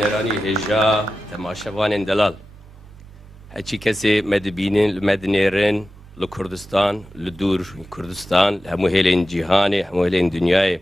دیلرانی هجا تماشوان دلال هچی کسی مدبینین مدنیرین لکردستان لدور کردستان همو هیلین جیهانی همو هیلین دنیای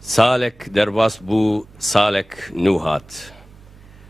سالک درباس بو سالک نوهات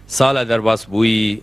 سال درباس بوی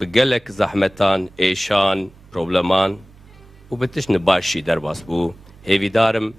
بگلک زحمتان ایشان پروبلمان و بتش نباشی درباس بو هیویدارم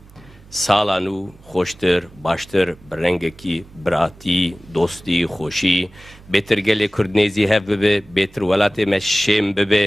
ساڵان و خۆشتر باشتر بڕنگێکی براتی دۆستی خۆشی. بێتر گەلێ کوردنێزی هەف ببێ بێتر وڵاتێ مە شێم ببێ.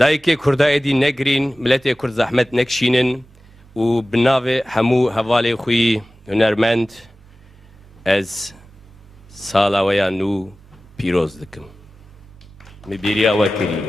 دایکێ کوردایەدی نەگرین ملەتێ کورد زەحمەت نەکشینن و بناوێ هەموو هەواڵێ خوی هونەرمەند. ئەز ساڵاوەیان و پیرۆز دکم. مبیریاوە کردی.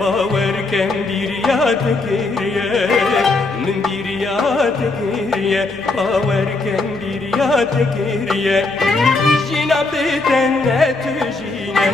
باورکن بیریات گریه من بیریات گریه باورکن بیریات گریه جینا بیتن نتو جینه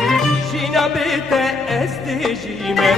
جینا بیتن است جیمه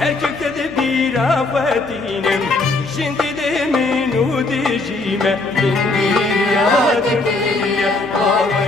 هر کده بیرافتینم جندی ده منو دی جیمه من بیریات گریه باورکن بیریات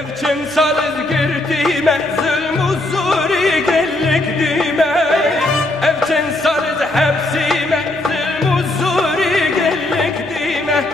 Ev çen salız girdime zulm u zuri gellik dime. Ev çen salız hepsime zulm u zuri gellik dime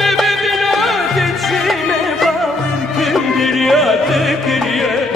Lebedin ateşime bağır kim bir yadı kiriye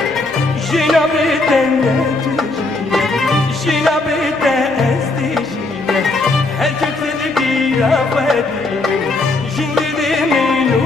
Jinabeten netujime Jinabeten estijime Her köksedi bir afedime Jindidi minu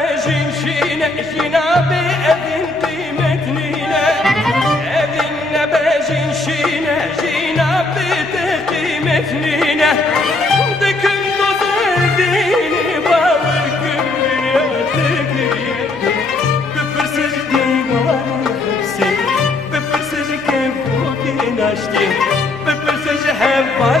Hevval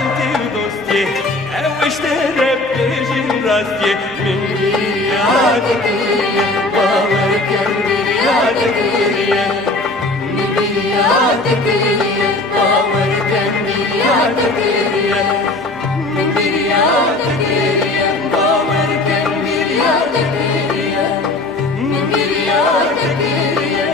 dosti Ev işte Rabbijin rasti. Min